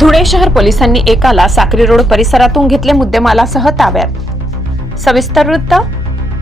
धुळे शहर पोलिसांनी एकाला साक्री रोड परिसरातून घेतले मुद्देमालासह ताब्यात. सविस्तर वृत्त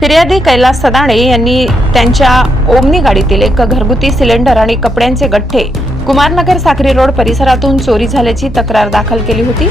फिर्यादी कैलास सदाणे यांनी त्यांच्या ओमनी गाडीतील एक घरगुती सिलेंडर आणि कपड्यांचे गठ्ठे कुमारनगर साक्री रोड परिसरातून चोरी झाल्याची तक्रार दाखल केली होती.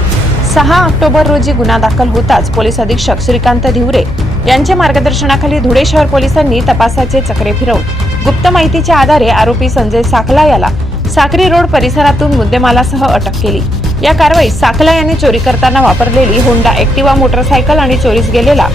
सहा ऑक्टोबर रोजी गुन्हा दाखल होताच पोलीस अधीक्षक श्रीकांत धिवरे यांच्या मार्गदर्शनाखाली धुळे शहर पोलिसांनी तपासाचे चक्रे फिरवून गुप्त माहितीच्या आधारे आरोपी संजय साखला याला साक्री रोड परिसरातून मुद्देमालासह अटक केली. या कारवाईत साखला यांनी चोरी करताना वापरलेली होंडा ऍक्टिवा मोटरसायकल आणि चोरीस गेलेला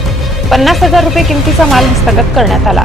पन्नास हजार रुपये किमतीचा माल हस्तगत करण्यात आला.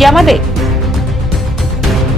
यामध्ये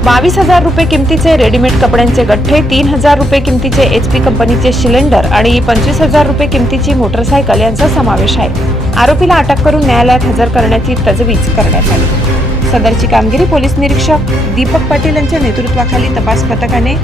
बावीस हजार रुपये किमतीचे रेडीमेड कपड्यांचे गठ्ठे तीन हजार रुपये किमतीचे एच पी कंपनीचे सिलेंडर आणि पंचवीस हजार रुपये किमतीची मोटरसायकल यांचा समावेश आहे. आरोपीला अटक करून न्यायालयात हजर करण्याची तजवीज करण्यात आली. सदरची कामगिरी पोलीस निरीक्षक दीपक पाटील यांच्या नेतृत्वाखाली तपास पथकाने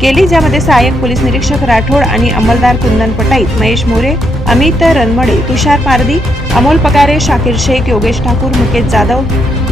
केली ज्यामध्ये सहाय्यक पोलीस निरीक्षक राठोड आणि अंमलदार कुंदन पटाईत महेश मोरे अमित रनमडे तुषार पारदी अमोल पकारे शाकिर शेख योगेश ठाकूर मुकेश जाधव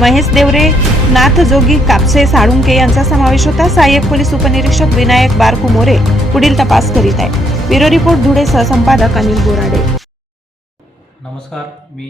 महेश देवरे नाथ जोगी कापसे साळुंके यांचा समावेश होता. सहाय्यक पोलीस उपनिरीक्षक विनायक बारकू मोरे पुढील तपास करीत आहे ब्युरो रिपोर्ट धुळे सहसंपादक अनिल बोराडे. नमस्कार मी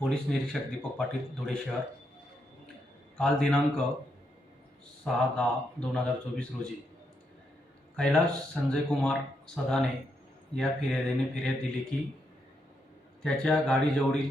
पोलीस निरीक्षक दीपक पाटील धुळे शहर. काल दिनांक सहा दहा दोन हजार चोवीस रोजी कैलाश संजय कुमार सदाने या फिर्यादीने फिर्याद दिली की त्याच्या गाडीजवळील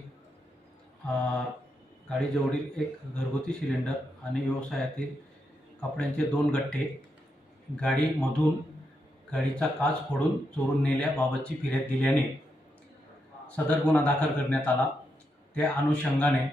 गाडीजवळील एक घरगुती सिलेंडर आणि व्यवसायातील कपड्यांचे दोन गट्टे गाडीमधून गाडीचा काच फोडून चोरून नेल्याबाबतची फिर्याद दिल्याने सदर गुन्हा दाखल करण्यात आला. त्या अनुषंगाने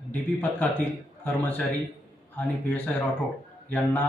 डी पी पथकातील कर्मचारी आणि पी एस आय राठोड यांना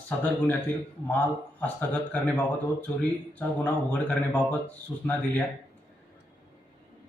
सदर गुन्ह्यातील माल हस्तगत करण्याबाबत व चोरीचा गुन्हा उघड करण्याबाबत सूचना दिल्या.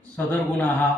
सदर गुन्हा हा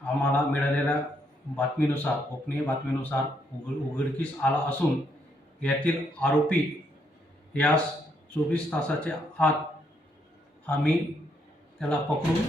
आम्हाला मिळालेल्या बातमीनुसार गोपनीय बातमीनुसार उघड उघडकीस आला असून यातील आरोपी यास चोवीस तासाच्या आत आम्ही त्याला पकडून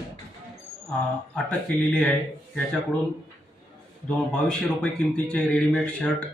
अटक केलेली आहे. त्याच्याकडून दोन बावीसशे रुपये किमतीचे रेडीमेड शर्ट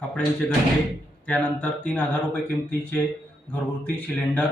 कपड्यांचे गठ्ठे त्यानंतर तीन हजार रुपये किमतीचे घरगुती सिलेंडर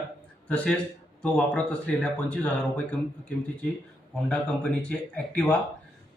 तसेच तो वापरत असलेल्या पंचवीस हजार रुपये किम किमतीची होंडा कंपनीची ॲक्टिवा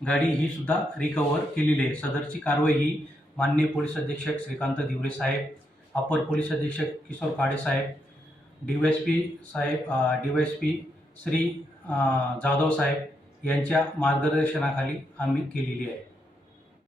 गाडी ही सुद्धा रिकवर केलेली आहे. सदरची कारवाई ही माननीय पोलीस अधीक्षक श्रीकांत दिवरे साहेब अपर पोलीस अधीक्षक किशोर काळे साहेब डी वाय एस पी साहेब D Y S P Shri Jadhav साहेब यांच्या मार्गदर्शनाखाली आम्ही केलेली आहे.